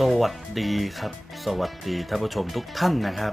สวัสดีครับ สวัสดีท่านผู้ชมทุกท่านนะครับ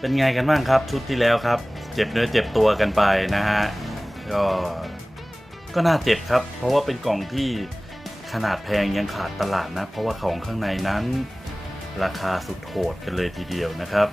เป็นไงกันบ้างครับ ชุดที่แล้วครับ เจ็บเนื้อเจ็บตัวกันไปนะฮะก็ก็น่าเจ็บครับ เพราะว่าเป็นกล่องที่ขนาดแพงยังขาดตลาดนะ เพราะว่าของข้างในนั้นราคาสุดโหดกันเลยทีเดียวนะครับ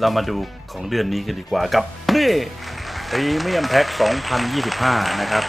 เรามาดูของเดือนนี้กันดีกว่ากับนี่พรีเมียมแพ็ค2025 นะครับ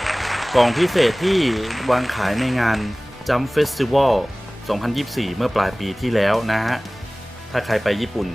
กล่องพิเศษที่วางขายในงาน Jump Festival 2024 เมื่อปลายปีที่แล้วนะฮะ ถ้าใครไปญี่ปุ่น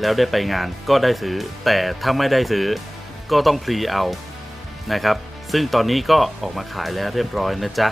แล้วได้ไปงานก็ได้ซื้อ แต่ถ้าไม่ได้ซื้อก็ต้องพรีเอานะครับ ซึ่งตอนนี้ก็ออกมาขายแล้วเรียบร้อยนะจ๊ะ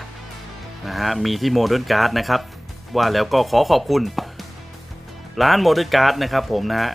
นะฮะมีที่ Modern Card นะครับ ว่าแล้วก็ขอขอบคุณ ร้าน Modern Card นะครับผมนะฮะ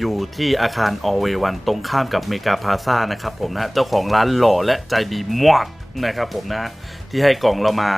อยู่ที่อาคาร Alway One ตรงข้ามกับเมกาพาซ่านะครับผมนะเจ้าของร้านหล่อและใจดีมากนะครับผมนะที่ให้กล่องเรามา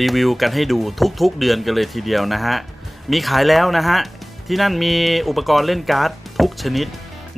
รีวิวกันให้ดูทุกๆเดือนกันเลยทีเดียวนะฮะ มีขายแล้วนะฮะ ที่นั่นมีอุปกรณ์เล่นการ์ดทุกชนิด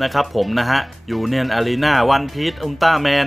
นะครับผมนะฮะ ยูเนียนอารีนาวันพีซอุลตร้าแมน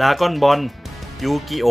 ดากอนบอลยูกิโอ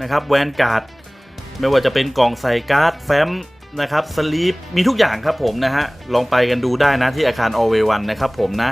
นะครับแวนการ์ดไม่ว่าจะเป็นกล่องใส่การ์ดแฟ้มนะครับสลีปมีทุกอย่างครับผมนะฮะ ลองไปกันดูได้นะที่อาคาร All Way One นะครับผมนะ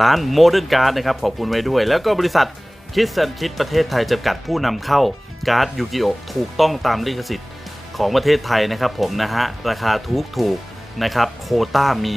ร้าน Modern Card นะครับขอบคุณไว้ด้วย แล้วก็บริษัท คิดสันคิดประเทศไทยจำกัดผู้นำเข้าการ์ดยูกิโอถูกต้องตามลิขสิทธิ์ของประเทศไทยนะครับผมนะฮะ ราคาถูกถูกนะครับโคต้ามี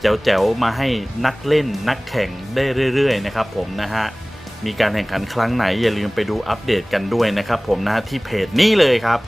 แจ๋วๆ มาให้นักเล่นนักแข่งได้เรื่อยๆนะครับผมนะฮะ มีการแข่งขันครั้งไหนอย่าลืมไปดูอัปเดตกันด้วยนะครับผมนะที่เพจนี้เลยครับ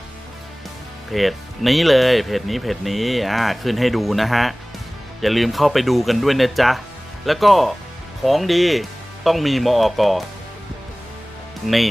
เพจนี้เลยเพจนี้เพจนี้อ่าขึ้นให้ดูนะฮะ อย่าลืมเข้าไปดูกันด้วยนะจ๊ะ แล้วก็ของดีต้องมีมอก นี่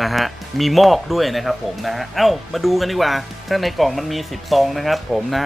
นะฮะมีมอกด้วยนะครับผมนะฮะเอ้ามาดูกันดีกว่าข้างในกล่องมันมี 10 ซองนะครับ ผมนะ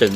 ถึง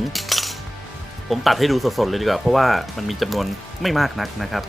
ผมตัดให้ดูสดๆเลยดีกว่า เพราะว่ามันมีจำนวนไม่มากนักนะครับ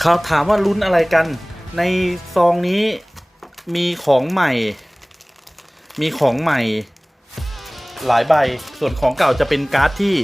เขาถามว่าลุ้นอะไรกัน ในซองนี้มีของใหม่ มีของใหม่ หลายใบส่วนของเก่าจะเป็นการ์ดที่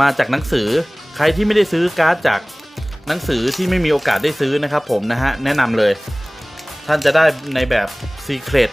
มาจากหนังสือ ใครที่ไม่ได้ซื้อการ์ดจาก หนังสือที่ไม่มีโอกาสได้ซื้อนะครับผมนะฮะแนะนำเลย ท่านจะได้ในแบบ Secret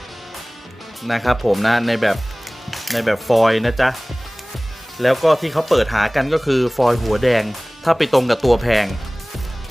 นะครับผมนะในแบบในแบบฟอยล์นะจ๊ะแล้วก็ที่เขาเปิดหากันก็คือฟอยล์หัวแดง ถ้าไปตรงกับตัวแพง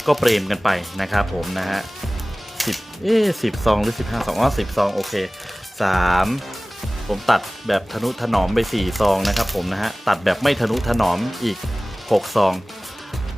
ก็เปรมกันไปนะครับผมนะฮะสิบเอ๊สิบซองหรือสิบห้าซองอ๋อสิบซองโอเคสามผมตัดแบบทนุถนอมไปสี่ซองนะครับผมนะฮะตัดแบบไม่ทนุถนอมอีกหกซอง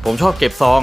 ผมชอบเก็บซอง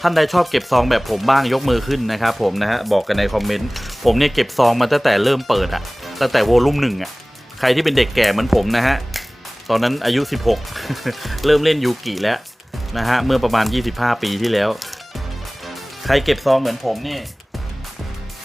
ท่านใดชอบเก็บซองแบบผมบ้างยกมือขึ้นนะครับผมนะฮะบอกกันในคอมเมนต์ผมเนี่ยเก็บซองมาตั้งแต่เริ่มเปิดอะตั้งแต่โวลุ่มหนึ่งอะใครที่เป็นเด็กแก่เหมือนผมนะฮะตอนนั้นอายุ 16 เริ่มเล่นยูกิแล้วนะฮะเมื่อประมาณ 25 ปีที่แล้ว ใครเก็บซองเหมือนผมนี่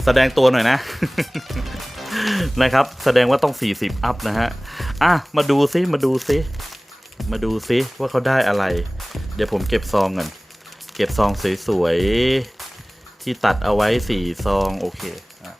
แสดงตัวหน่อยนะนะครับ แสดงว่าต้อง 40 อัพนะฮะ อะ มาดูซิ มาดูซิ มาดูซิว่าเขาได้อะไร เดี๋ยวผมเก็บซองก่อน เก็บซองสวยๆ ที่ตัดเอาไว้4ซองโอเคอะ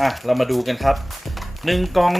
อะ เรามาดูกันครับ1กล่อง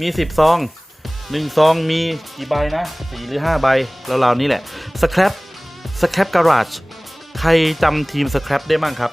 มี10ซอง1ซองมีกี่ใบนะ4หรือ5ใบแล้วเราวๆนี่แหละสครับสครับการาจใครจำทีมสครับได้บ้างครับ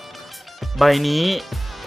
ใบนี้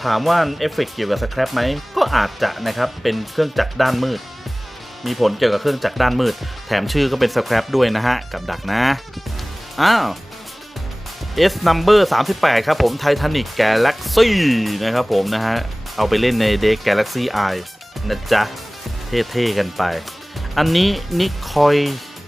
ถามว่าเอฟเฟกต์เกี่ยวกับสครับไหมก็อาจจะนะครับเป็นเครื่องจักรด้านมืด มีผลเกี่ยวกับเครื่องจักรด้านมืด แถมชื่อก็เป็นสครับด้วยนะฮะ กับดักนะ อ้าว S number 38 ครับผม Titanic Galaxy นะครับผมนะฮะ เอาไปเล่นในเด็ก Galaxy Eye นะจ๊ะ เท่ๆกันไป อันนี้นิคอย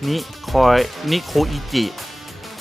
นิคอยนิโคอิจิ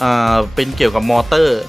อ่าเป็นเกี่ยวกับมอเตอร์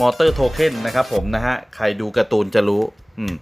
มอเตอร์โทเค็นนะครับผมนะฮะ ใครดูการ์ตูนจะรู้ อืม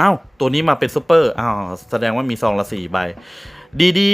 อ้าว ตัวนี้มาเป็นซูเปอร์ อ้าว แสดงว่ามีซองละสี่ใบ ดีดี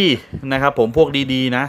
นะครับผมพวกดีๆนะ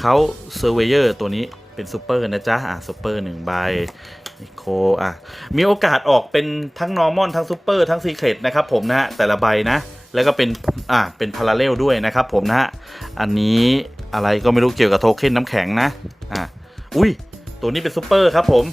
เขาเซอร์เวเยอร์ตัวนี้เป็นซูเปอร์นะจ๊ะ อะซูเปอร์หนึ่งใบนิโคอะ มีโอกาสออกเป็นทั้งนอร์มอนทั้งซูเปอร์ทั้งซีเครตนะครับผมนะฮะ แต่ละใบนะ แล้วก็เป็น อะ เป็นพาราเรลด้วยนะครับผมนะฮะ อันนี้อะไรก็ไม่รู้เกี่ยวกับโทเค็นน้ำแข็งนะ อะ อุ้ย ตัวนี้เป็นซูเปอร์ครับผม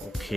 โอเค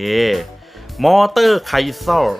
มอเตอร์ไคเซอร์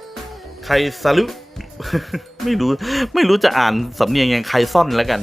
ไคซาลุ ไม่รู้ไม่รู้จะอ่านสำเนียงยังไคซ่อนแล้วกัน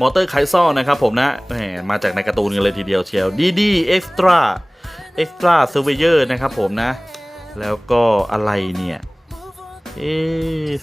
มอเตอร์ไคซ่อลนะครับผมนะแหมมาจากในการ์ตูนกันเลยทีเดียวเชียวดีดีเอ็กซ์ตร้าเอ็กซ์ตร้าเซอร์เวเยอร์นะครับผมนะ แล้วก็อะไรเนี่ย เอ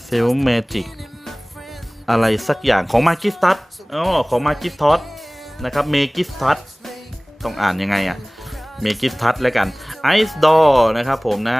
เซลแมจิกอะไรสักอย่างของมากิสตัสอ๋อของมากิสทอสนะครับเมกิสทัสต้องอ่านยังไงอะเมกิสทัสแล้วกันไอซ์ดอนะครับผมนะ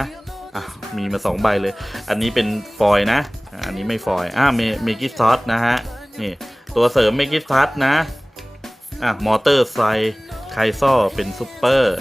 อะมีมาสองใบเลย อันนี้เป็นฟอยล์นะ อันนี้ไม่ฟอยล์อะเมเมกิสทัสนะฮะ นี่ ตัวเสริมเมกิสทัสนะ อะ มอเตอร์ไซไคซอเป็นซูเปอร์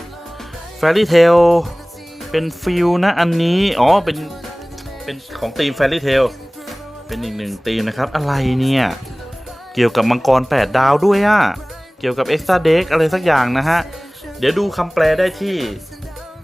แฟรี่เทลเป็นฟิลนะ อันนี้ อ๋อ เป็น เป็นของทีมแฟรี่เทลเป็นอีกหนึ่งทีมนะครับ อะไรเนี่ย เกี่ยวกับมังกร 8 ดาวด้วยอะเกี่ยวกับ Extra Deck อะไรสักอย่างนะฮะ เดี๋ยวดูคำแปลได้ที่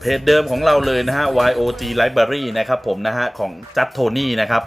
เพจเดิมของเราเลยนะฮะ YOG Library นะครับผมนะฮะของจัดโทนี่นะครับ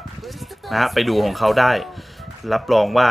นะฮะไปดูของเขาได้ รับรองว่า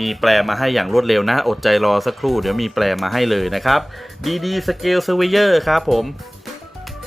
มีแปลมาให้อย่างรวดเร็วนะ อดใจรอสักครู่เดี๋ยวมีแปลมาให้เลยนะครับ DD Scale Surveyor ครับผม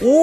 อู้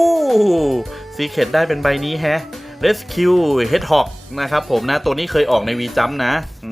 ซีเคดได้เป็นใบนี้แฮะ Rescue Hedgehog นะครับผมนะ ตัวนี้เคยออกในวีจัมนะอ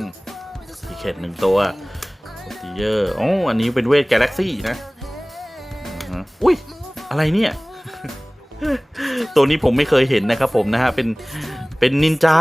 ซีเคดหนึ่งตัวติเยอร์อ๋ออันนี้เป็นเวทกาแล็กซี่นะอุ้ย อะไรเนี่ย ตัวนี้ผมไม่เคยเห็นนะครับผมนะฮะเป็นเป็นนินจา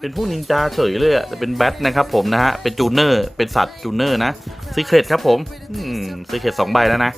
เป็นผู้นินจาเฉยเลยอะแต่เป็นแบทนะครับผมนะฮะเป็นจูเนอร์เป็นสัตว์จูเนอร์นะซีเครตครับผมอซีเครตสองใบแล้วนะ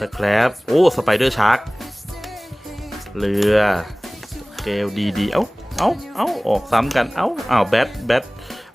สแครปโอ้สไปเดอร์ชาร์กเรือเกลดีดีเอ้าเอ้าเอ้าออกซ้ำกันเอ้าอ้าวแบทแบท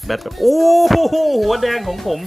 แบทโอ้โหหัวแดงของผม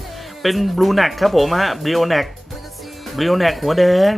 เป็นบลูนักครับผมฮะบริโอแนกบริโอแนกหัวแดง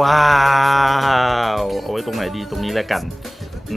ว้าวเอาไว้ตรงไหนดีตรงนี้แล้วกัน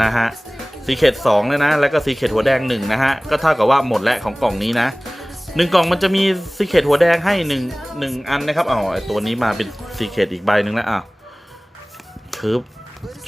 นะฮะซีเคดสองเลยนะ แล้วก็ซีเคดหัวแดงหนึ่งนะฮะ ก็เท่ากับว่าหมดแล้วของกล่องนี้นะหนึ่งกล่องมันจะมีซีเคดหัวแดงให้หนึ่งหนึ่งอันนะครับอ๋อไอ้ตัวนี้มาเป็นซีเคดอีกใบหนึ่งแล้วอะชึบ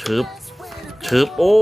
ชึบชึบโอ้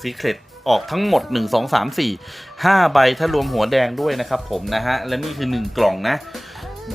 ซีเคดออกทั้งหมด 1 2 3 4 5 ใบถ้ารวมหัวแดงด้วยนะครับผมนะฮะ และนี่คือ 1 กล่องนะ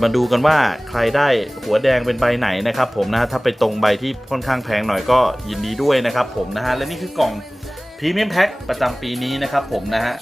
มาดูกันว่าใครได้หัวแดงเป็นใบไหนนะครับผมนะถ้าไปตรงใบที่ค่อนข้างแพงหน่อยก็ยินดีด้วยนะครับผมนะฮะและนี่คือกล่องพรีเมียมแพ็คประจำปีนี้นะครับผมนะฮะ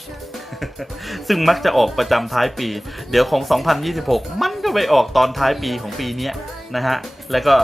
ซึ่งมักจะออกประจำท้ายปี เดี๋ยวของ 2026 มันก็ไปออกตอนท้ายปีของปีนี้นะฮะแล้วก็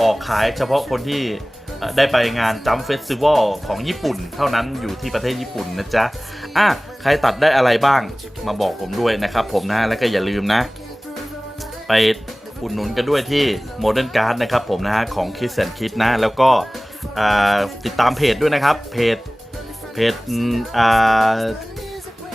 ออกขายเฉพาะคนที่ได้ไปงานจัมเฟสติวัลของญี่ปุ่น เท่านั้นอยู่ที่ประเทศญี่ปุ่นนะจ๊ะอะใครตัดได้อะไรบ้างมาบอกผมด้วยนะครับผมนะแล้วก็อย่าลืมนะ ไปอุดหนุนกันด้วยที่ Modern Card นะครับผมนะฮะของ Kids and Kids นะ แล้วก็ติดตามเพจด้วยนะครับ เพจเพจอืมอ่า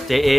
JA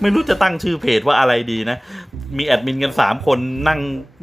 ไม่รู้จะตั้งชื่อเพจว่าอะไรดีนะ มีแอดมินกัน 3 คนนั่ง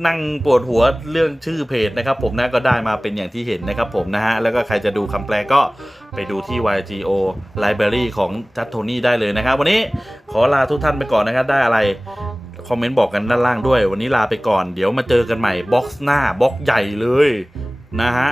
นั่งปวดหัวเรื่องชื่อเพจนะครับผมนะก็ได้มาเป็นอย่างที่เห็นนะครับผมนะฮะ แล้วก็ใครจะดูคำแปลก็ไปดูที่ YGO Library ของจัดโทนี่ได้เลยนะครับ วันนี้ขอลาทุกท่านไปก่อนนะครับ ได้อะไร คอมเมนต์บอกกันด้านล่างด้วย วันนี้ลาไปก่อน เดี๋ยวมาเจอกันใหม่บ็อกซ์หน้าบ็อกใหญ่เลยนะฮะ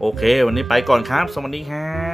โอเค วันนี้ไปก่อนครับ สวัสดีครับ